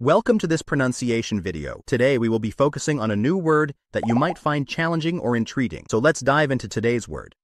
Welcome to this pronunciation video. Today we will be focusing on a new word that you might find challenging or intriguing. So let's dive into today's word.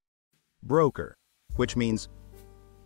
Broker, which means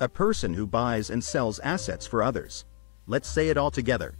a person who buys and sells assets for others. Let's say it all together.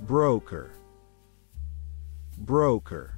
Broker. Broker.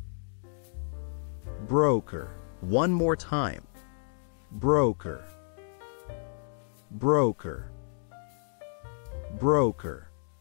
Broker. One more time. Broker. Broker. Broker.